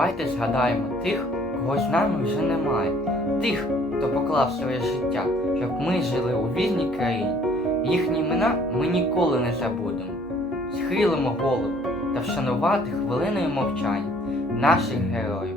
Давайте згадаємо тих, кого з нами вже немає, тих, хто поклав своє життя, щоб ми жили у вільній країні. Їхні імена ми ніколи не забудемо. Схилимо голову та вшанувати хвилиною мовчання наших героїв.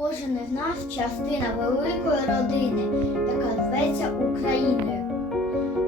Кожен із нас частина великої родини, яка зветься Україною.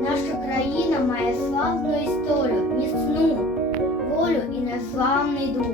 Наша країна має славну історію, міцну волю і незламний дух.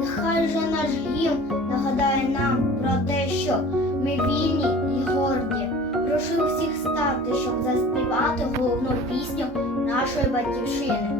Нехай же наш гімн нагадає нам про те, що ми вільні і горді. Прошу всіх стати, щоб заспівати головну пісню нашої батьківщини.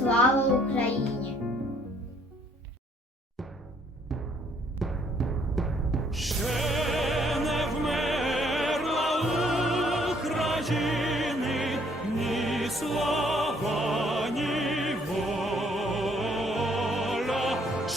Слава Україні!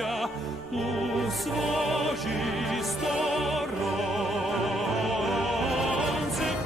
браття, у своїй сторонці,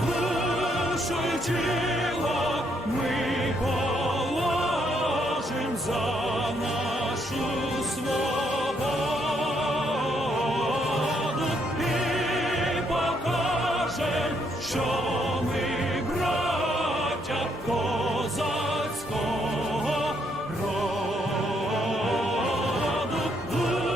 душу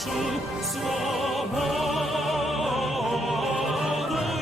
нашу свободу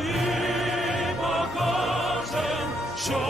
і що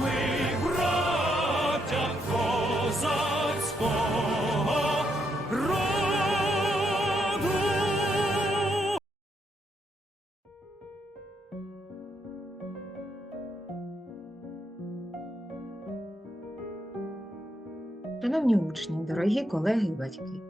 ми браття козацького роду. Учні, дорогі колеги і батьки,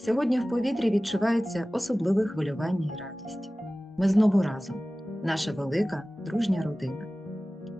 сьогодні в повітрі відчувається особливе хвилювання і радість. Ми знову разом, наша велика дружня родина.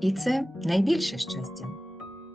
І це найбільше щастя.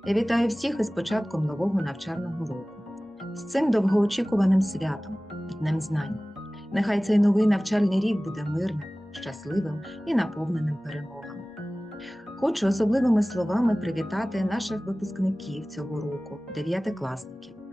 Я вітаю всіх із початком нового навчального року, з цим довгоочікуваним святом, Днем знань. Нехай цей новий навчальний рік буде мирним, щасливим і наповненим перемогами. Хочу особливими словами привітати наших випускників цього року, дев'ятикласників.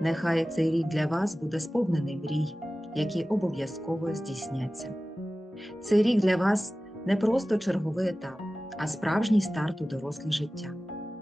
Нехай цей рік для вас буде сповнений мрій, які обов'язково здійсняться. Цей рік для вас не просто черговий етап, а справжній старт у доросле життя.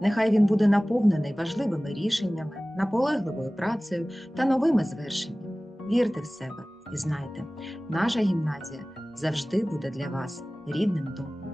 Нехай він буде наповнений важливими рішеннями, наполегливою працею та новими звершеннями. Вірте в себе і знайте, наша гімназія завжди буде для вас рідним домом.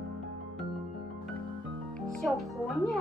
Сьогодні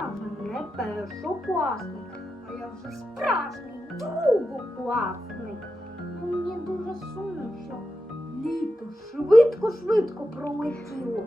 я першокласник, а я вже справжній другокласник. класний. мені дуже сумно, що літо швидко-швидко пролетіло.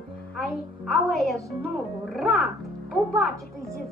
Але я знову рад побачитися зі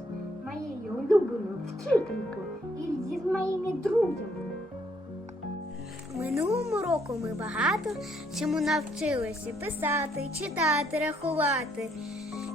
моєю улюбленою вчителькою і зі моїми друзями. Минулому року ми багато чому навчилися писати, читати, рахувати.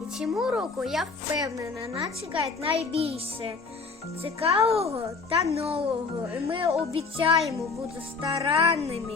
І цьому року я впевнена, нас чекає найбільше цікавого та нового. І ми обіцяємо бути старанними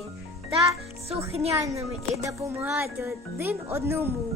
та слухняними і допомагати один одному.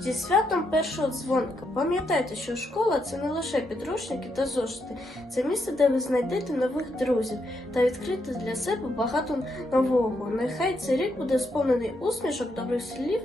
Зі святом першого дзвоника пам'ятайте, що школа це не лише підручники та зошити, це місце, де ви знайдете нових друзів та відкрите для себе багато нового. Нехай цей рік буде сповнений усмішок, добрих слів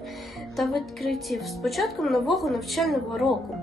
та відкриттів з початком нового навчального року.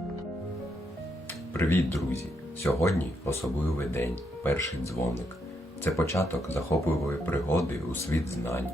Привіт, друзі! Сьогодні особливий день, перший дзвоник. Це початок захопливої пригоди у світ знань,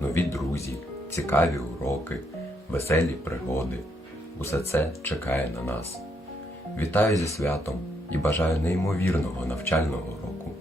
нові друзі, цікаві уроки, веселі пригоди. Усе це чекає на нас. Вітаю зі святом і бажаю неймовірного навчального року.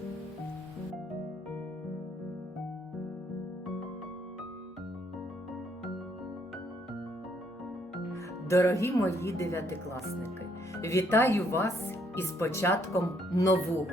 Дорогі мої дев'ятикласники, вітаю вас із початком нового,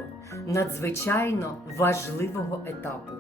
надзвичайно важливого етапу.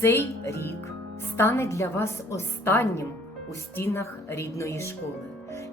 Цей рік стане для вас останнім у стінах рідної школи,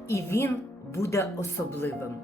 і він буде особливим.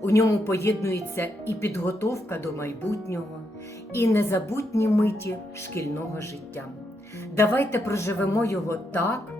У ньому поєднується і підготовка до майбутнього, і незабутні миті шкільного життя. Давайте проживемо його так,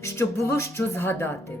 щоб було що згадати,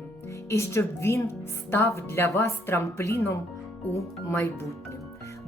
і щоб він став для вас трампліном у майбутнє.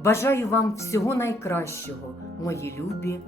Бажаю вам всього найкращого, мої любі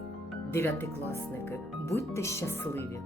дев'ятикласники. Будьте щасливі!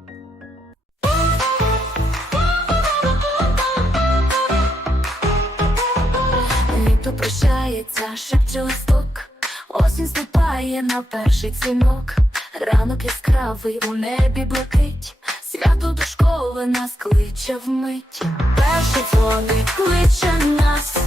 Літо прощається, шепче листок, осінь ступає на перший дзвінок, ранок яскравий у небі блакить, свято до школи нас кличе вмить. Перший дзвоник кличе нас,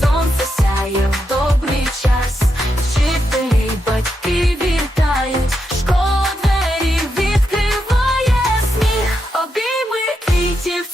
сонце сяє в добрий час, вчителі, батьки вітають, школа двері відкриває сміх, обійми квітів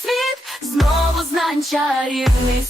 знову знань чарівний.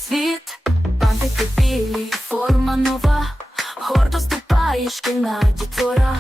Шкільна дітвора.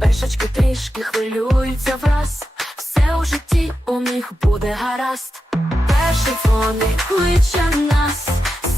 Пешечки трішки хвилюються враз, все у житті у них буде гаразд. Перший дзвоник кличе нас,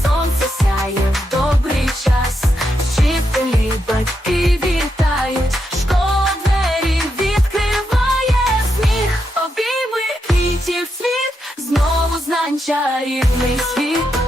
сонце сяє в добрий час. Вчителі, батьки вітають, школа двері відкриває сміх, обійми квітів цвіт, знову знань чарівний світ.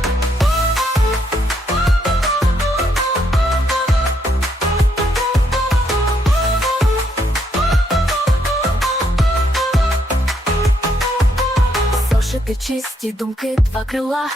Зошити чисті думки, два крила,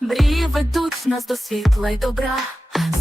мрії ведуть нас до світла й добра.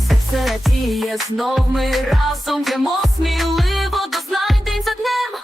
Серце радіє, знов ми разом йдемо сміливо до знань день за днем.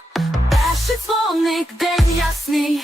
Перший дзвоник, день ясний,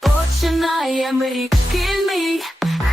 починаємо рік шкільний.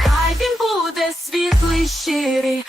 Хай він буде світлий, щирий,